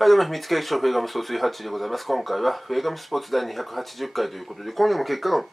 はい、どうも、秘密警視庁フェイガム総帥8でございます。今回は、フェイガムスポーツ第280回ということで、今夜も結果の、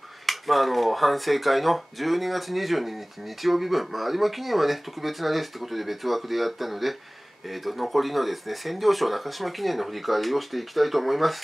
まあ、あの、反省会の12月22日日曜日分、まあ、有馬記念はね、特別なレースってことで別枠でやったので、えーと、残りのですね、千両賞中島記念の振り返りをしていきたいと思います。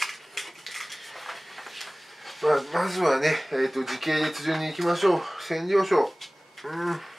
まあ、まずはね、えーと、時系列順に行きましょう。千両賞。うん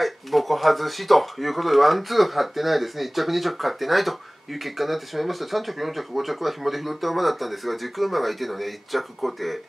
はい、5個外しということで、ワン、ツー買ってないですね。1着、2着買ってないという結果になってしまいました。3着、4着、5着は紐で拾った馬だったんですが、軸馬がいてのね、1着固定、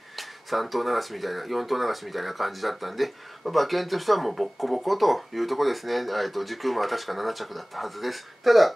3頭流しみたいな、4頭流しみたいな感じだったんで、まあ、馬券としてはもうボッコボコというところですね。えーと、軸馬は確か7着だったはずです。ただ、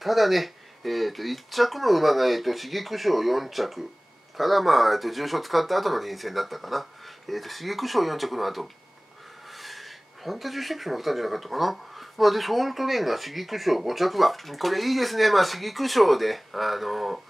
ただね、えーと、1着の馬が、えーと、刺激賞4着から、まあえーと、重賞使った後の臨戦だったかな。えー、と刺激賞4着の後、ファンタジーセクスも来たんじゃなかったかな。まあ、で、ソウルトレインが刺激賞5着馬。これいいですね。まあ、刺激賞で、あの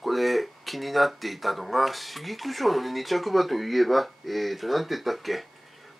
これ気になっていたのが、刺激賞の、ね、2着馬といえば、えっ、ー、と、なんて言ったっけ、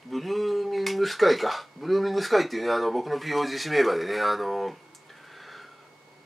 ブルーミングスカイか。ブルーミングスカイっていうね、あの、僕の POG 指名馬でね、あの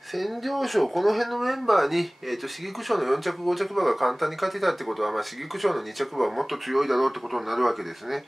占領賞、この辺のメンバーに、えーと、刺激賞の4着、5着馬が簡単に勝てたってことは、まあ、刺激賞の2着馬はもっと強いだろうってことになるわけですね。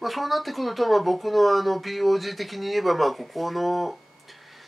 まあ、そうなってくると、まあ、僕のあの POG 的に言えば、まあ、ここの、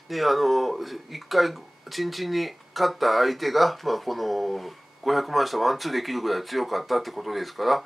ね、あの1回ちんちんに勝った相手が、まあ、この500万下ワンツーできるぐらい強かったってことですから、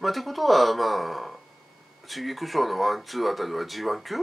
まあ、ってことはまあシクラメン賞のワンツーあたりは G1 級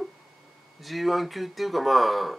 ?G1 級っていうかまあ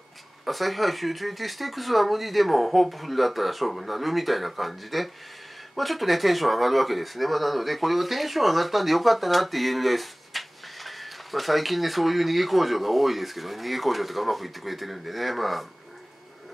朝日杯フューチュリティステークスは無理でもホープフルだったら勝負になるみたいな感じで、まあ、ちょっとねテンション上がるわけですね、まあ、なのでこれがテンション上がったんでよかったなって言えるレース。まあ、最近ねそういう逃げ工場が多いですけど、ね、逃げ工場とかうまくいってくれてるんでね。まあ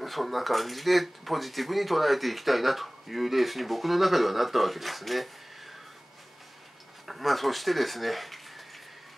そんな感じでポジティブに捉えていきたいなというレースに僕の中ではなったわけですね。まあそしてですね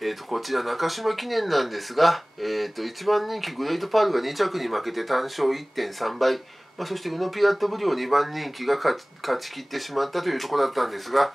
えーと、こちら中島記念なんですが、えーと、1番人気グレートパールが2着に負けて単勝1.3倍、まあ、そしてウノピラットブリオ2番人気が勝ちきってしまったというところだったんですが、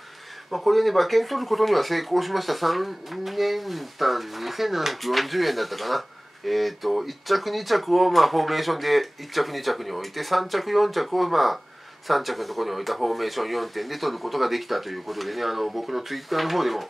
まあ、これね、馬券取ることには成功しました。3年単2740円だったかな。えっ、ー、と、1着、2着を、まあ、フォーメーションで1着、2着に置いて、3着、4着を、まあ、3着のところに置いたフォーメーション4点で取ることができたということでね、あの僕のツイッターの方でも、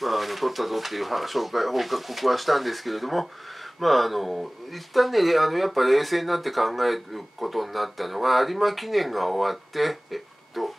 まあ、あの取ったぞっていう紹介、報告はしたんですけれども、まああの一旦ねあのやっぱ冷静になって考えることになったのが有馬記念が終わってえっと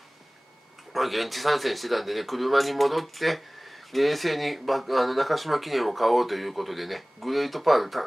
まあ、現地参戦してたんでね車に戻って冷静にあの中島記念を買おうということでねグレートパールたあ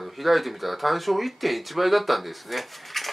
の開いてみたら単勝1.1倍だったんですね。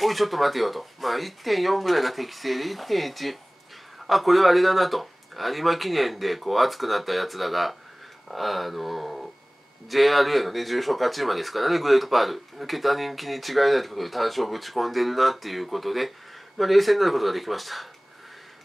おいちょっと待てよと。まあ1.4ぐらいが適正で1.1あこれはあれだなと。有馬記念でこう熱くなったやつらがあの JRA のね重賞勝ち馬ですからねグレートパール。抜けた人気に違いないということで単勝ぶち込んでるなっていうことで、まあ、冷静になることができました。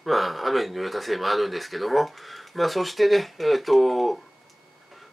まあ雨に濡れたせいもあるんですけども。まあそしてねえっ、ー、と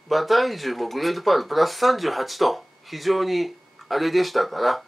馬体重もグレートパールプラス38と非常にあれでしたから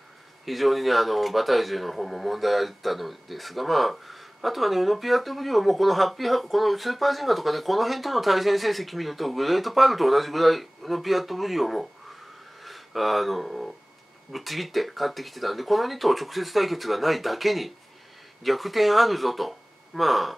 非常にねあの馬体重の方も問題あったのですがまああとはね、ウノピアットブリオもこのハッピーこのスーパージンガとかね、この辺との対戦成績見ると、グレートパールと同じぐらい、ウノピアットブリオも、あの、ぶっちぎって勝ってきてたんで、この2頭直接対決がないだけに、逆転あるぞと。まあ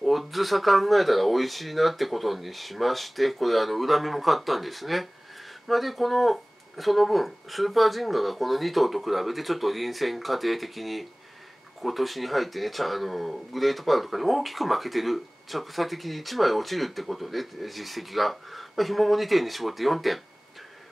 オッズ差考えたら美味しいなってことにしましてこれあの裏目も買ったんですね。まあ、でこのその分スーパージンガがこの2頭と比べてちょっと臨戦過程的に今年に入ってねちゃあのグレートパールとかに大きく負けてる着差的に1枚落ちるってことで実績が、まあ、紐も2点に絞って4点、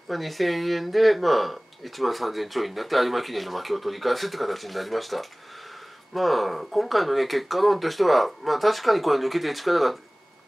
まあ、2000円でまあ1万3000ちょいになって有馬記念の負けを取り返すって形になりました。まあ今回のね結果論としては、まあ、確かにこれ抜けて力が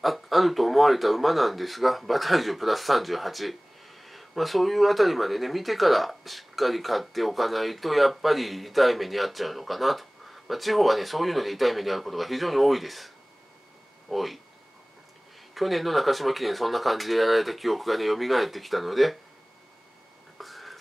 ああると思われた馬なんですが馬体重プラス38、まあ、そういうあたりまでね見てからしっかり買っておかないとやっぱり痛い目に遭っちゃうのかなと、まあ、地方はねそういうので痛い目に遭うことが非常に多いです。多い。去年の中島記念そんな感じでやられた記憶がね蘇ってきたので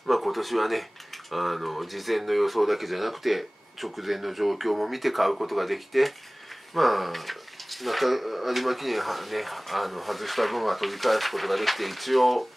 まあ今年はねあの事前の予想だけじゃなくて直前の状況も見て買うことができてまあ中有馬記念はねあの外した分は取り返すことができて一応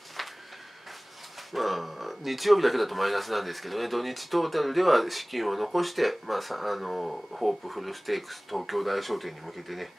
まあ日曜日だけだとマイナスなんですけどね。土日トータルでは資金を残して、まあ、さあのホープフルステークス東京大商店に向けてね、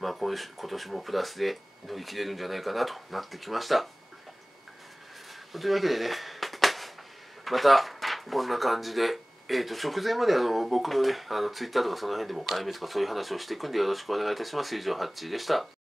まあ、今週今年もプラスで乗り切れるんじゃないかなとなってきました。というわけでねまたこんな感じで、えー、と直前まであの僕のねあのツイッターとかその辺でも解明とかそういう話をしていくんでよろしくお願いいたします。以上ハッチーでした。